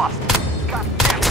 Lost. God damn it.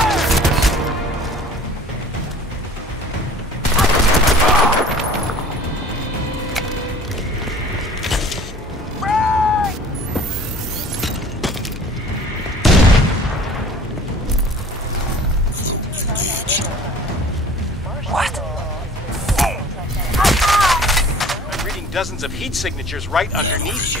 Dozens of heat signatures right underneath you.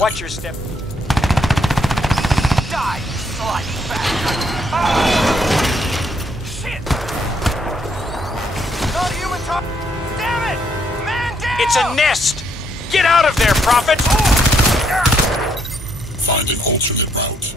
Watch your step. Die, you slimy bastard! Ah! Shit! Not human top. Damn it! Man down! It's a nest! Get out of there, Prophet! Find an alternate route.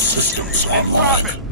Systems And online. Prophet!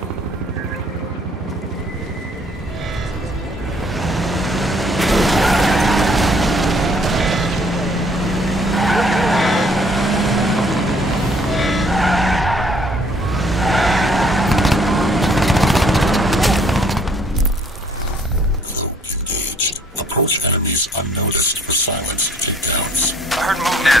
Approach enemies unnoticed for silence takedowns. I heard move now.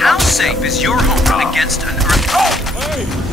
How safe is your home against an earth? Firing!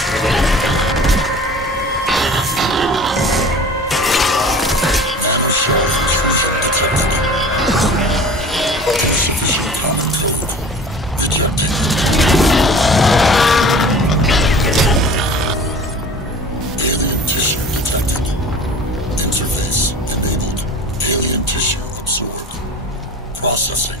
Processing.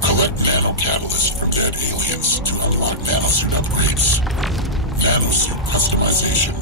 Collect nanocatalyst from dead aliens to unlock nanosuit upgrades. Nanosuit customization.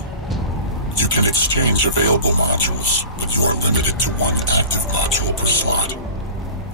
You can exchange available modules, but you are limited to one active module per slot.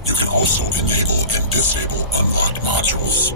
You can also enable and disable unlocked modules.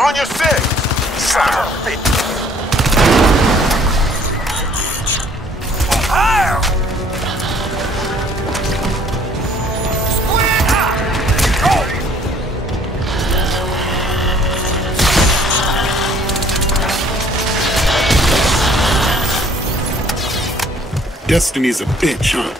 On your six! Son of a bitch! Ah! Go! Destiny's a bitch, huh?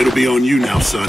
It'll be on you now, son.